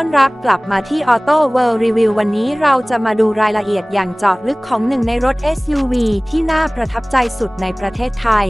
ต้อนรับกลับมาที่ Auto World Review วันนี้เราจะมาดูรายละเอียดอย่างเจาะลึกของหนึ่งในรถ SUV ที่น่าประทับใจสุดในประเทศไทย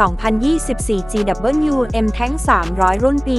2024 GW M Tank 300 รุ่นปี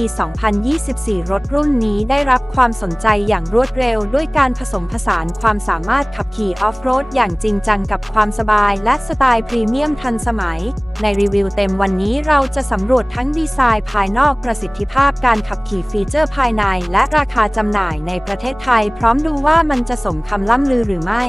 2024 รถรุ่นนี้ได้รับความสนใจอย่างรวดเร็ว ด้วยการผสมผสานความสามารถขับขี่ออฟโรดอย่างจริงจังกับความสบายและสไตล์พรีเมียมทันสมัย ในรีวิวเต็มวันนี้เราจะสำรวจทั้งดีไซน์ภายนอกประสิทธิภาพการขับขี่ฟีเจอร์ภายใน และราคาจำหน่ายในประเทศไทย พร้อมดูว่ามันจะสมคำล่ำลือหรือไม่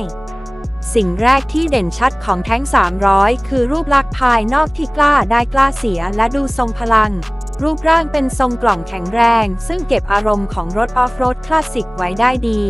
สิ่งแรกที่เด่นชัดของแท้ง 300 คือรูปลักษณ์ภายนอกที่กล้าได้กล้าเสียและดูทรงพลัง รูปร่างเป็นทรงกล่องแข็งแรง ซึ่งเก็บอารมณ์ของรถออฟโรดคลาสสิกไว้ได้ดี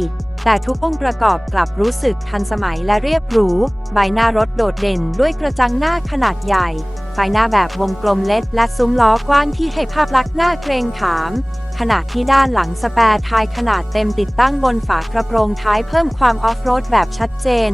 แต่ทุกองค์ประกอบกลับรู้สึกทันสมัยและเรียบหรู ใบหน้ารถโดดเด่นด้วยกระจังหน้าขนาดใหญ่ไฟหน้าแบบวงกลมเล็ดและซุ้มล้อกว้างที่ให้ภาพลักษณ์หน้าเกรงขาม ขณะที่ด้านหลังสแปร์ทายขนาดเต็มติดตั้งบนฝากระโปรงท้ายเพิ่มความออฟโรดแบบชัดเจน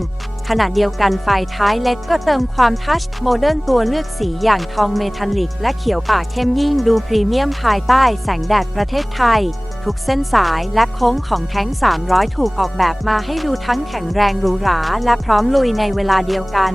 ขณะเดียวกันไฟท้ายเล็ดก็เติมความทัชโมเดิร์นตัวเลือกสีอย่างทองเมทัลลิก และเขียวป่าเข้มยิ่งดูพรีเมียมภายใต้แสงแดดประเทศไทย ทุกเส้นสายและโค้งของแท้ง 300 ถูกออกแบบมาให้ดูทั้งแข็งแรงหรูหรา และพร้อมลุยในเวลาเดียวกัน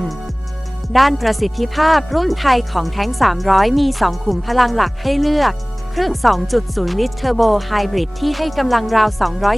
ด้านประสิทธิภาพรุ่นไทยของแท้ง 300 มี 2 ขุมพลังหลักให้เลือก เครื่อง 2.0 ลิตรเทอร์โบไฮบริดที่ให้กำลังราว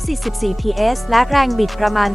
244 PS และแรงบิดประมาณ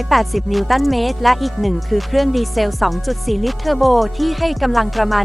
380 นิวตันเมตร และอีกหนึ่งคือเครื่องดีเซล 2.4 ลิตรเทอร์โบที่ให้กำลังประมาณ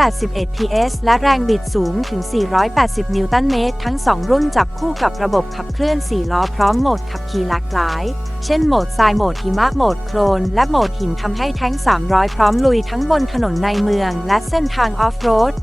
181 PS และแรงบิดสูงถึง 480 นิวตันเมตร ทั้ง 2 รุ่นจับคู่กับระบบขับเคลื่อน 4 ล้อพร้อมโหมดขับขี่หลากหลาย เช่นโหมดทรายโหมดหิมะโหมดโคลน และโหมดหินทำให้แท้ง 300 พร้อมลุยทั้งบนถนนในเมือง และเส้นทางออฟโรด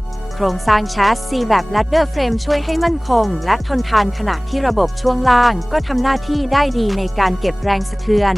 รงสร้างแชสซีแบบแลดเดอร์เฟรมช่วยให้มั่นคง และทนทานขณะที่ระบบช่วงล่าง ก็ทำหน้าที่ได้ดีในการเก็บแรงสะเทือน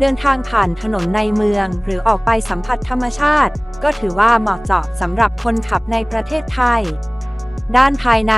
เดินทางผ่านถนนในเมือง หรือออกไปสัมผัสธรรมชาติ ก็ถือว่าเหมาะเจาะสำหรับคนขับในประเทศไทยด้านภายใน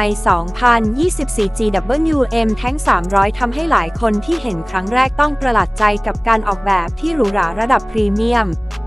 2024 GWM แท้ง 300 ทำให้หลายคนที่เห็นครั้งแรกต้องประหลาดใจกับการออกแบบที่หรูหราระดับพรีเมียม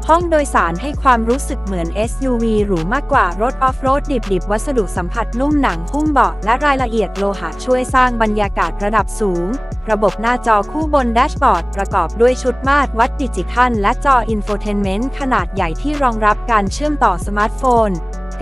ห้องโดยสารให้ความรู้สึกเหมือน SUV หรูมากกว่ารถออฟโรดดิบๆ วัสดุสัมผัสนุ่มหนังหุ้มเบาะและรายละเอียดโลหะช่วยสร้างบรรยากาศระดับสูง ระบบหน้าจอคู่บนแดชบอร์ด ประกอบด้วยชุดมาตรวัดดิจิทัล และจออินโฟเทนเมนต์ขนาดใหญ่ที่รองรับการเชื่อมต่อสมาร์ทโฟน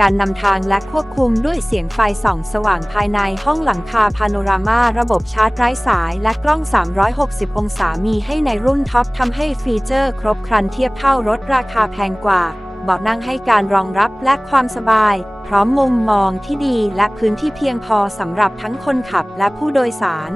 การนำทางและควบคุมด้วยเสียงไฟส่องสว่างภายในห้องหลังคาพาโนรามาระบบชาร์จไร้สายและกล้อง 360 องศามีให้ในรุ่นท็อปทำให้ฟีเจอร์ครบครันเทียบเท่ารถราคาแพงกว่าเบาะนั่งให้การรองรับและความสบาย พร้อมมุมมองที่ดีและพื้นที่เพียงพอสำหรับทั้งคนขับและผู้โดยสาร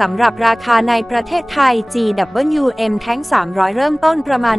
สำหรับราคาในประเทศไทย GWM แท้ง 300 เริ่มต้นประมาณ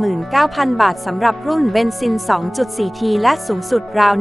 1,49,000 บาท สำหรับรุ่นเบนซิน 2.4T และสูงสุดราว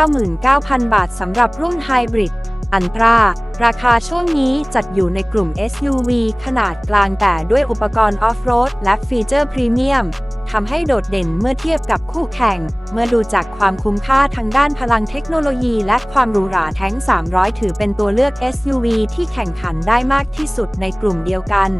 1,799,000 บาท สำหรับรุ่นไฮบริดอันตรา ราคาช่วงนี้จัดอยู่ในกลุ่ม SUV ขนาดกลางแต่ด้วยอุปกรณ์ออฟโรดและฟีเจอร์พรีเมียม ทำให้โดดเด่นเมื่อเทียบกับคู่แข่ง เมื่อดูจากความคุ้มค่าทางด้านพลังเทคโนโลยี และความหรูหราแท้ง 300 ถือเป็นตัวเลือก SUV ที่แข่งขันได้มากที่สุดในกลุ่มเดียวกัน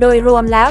โดยรวมแล้ว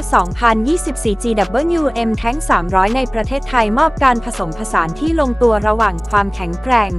2024 GWM แท้ง300 ในประเทศไทยมอบการผสมผสานที่ลงตัวระหว่างความแข็งแกร่ง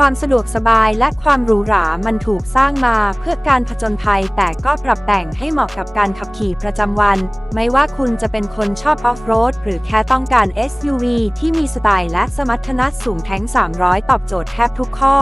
ความสะดวกสบายและความหรูหรา มันถูกสร้างมาเพื่อการผจญภัย แต่ก็ปรับแต่งให้เหมาะกับการขับขี่ประจำวัน ไม่ว่าคุณจะเป็นคนชอบออฟโรดหรือแค่ต้องการ SUV ที่มีสไตล์และสมรรถนะสูงแท้ง 300 ตอบโจทย์แทบทุกข้อ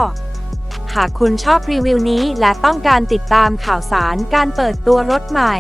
หากคุณชอบรีวิวนี้และต้องการติดตามข่าวสารการเปิดตัวรถใหม่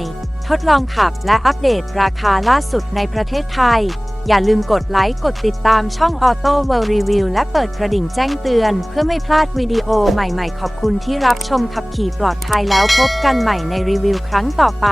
ทดลองขับและอัปเดตราคาล่าสุดในประเทศไทย อย่าลืมกดไลค์ กดติดตามช่อง Auto World Review และเปิดกระดิ่งแจ้งเตือน เพื่อไม่พลาดวิดีโอใหม่ๆ ขอบคุณที่รับชมขับขี่ปลอดภัยแล้วพบกันใหม่ในรีวิวครั้งต่อไป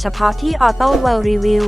เฉพาะที่ Auto World Review